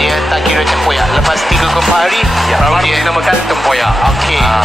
kira tempoyak. Lepas 3 ke 4 hari, Ya, baru dia... dinamakan tempoyak. Okey. Ah.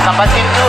Ikan patin tu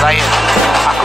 Ryan, aku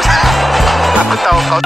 aku tahu kau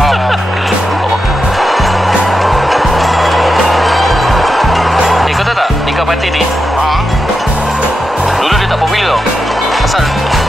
Eh, kau tahu tak? Ikan patin ni, ha? dulu dia tak popular tau. Asal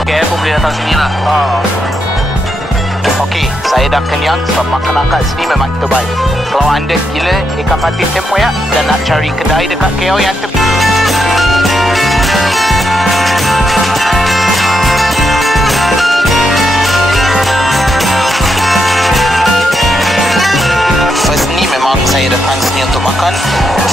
KL pun boleh datang sini lah. Ha. Okey, saya dah kenyang sebab makanan kat sini memang terbaik. Kalau anda gila ikan patin tempoyak dan nak cari kedai dekat KL yang tepi First ni memang saya datang sini untuk makan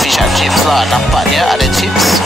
fish and chips lah. Nampaknya ada chips,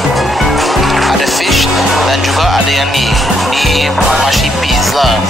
ada fish dan juga ada yang ni. Ni mushy peas lah.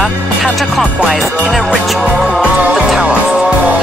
around the Kaaba counterclockwise in a ritual called the Tawaf.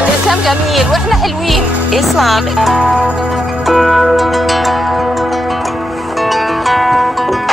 الاسلام جميل واحنا حلوين اسلام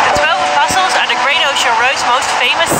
The Twelve Apostles are the Great Ocean Road's most famous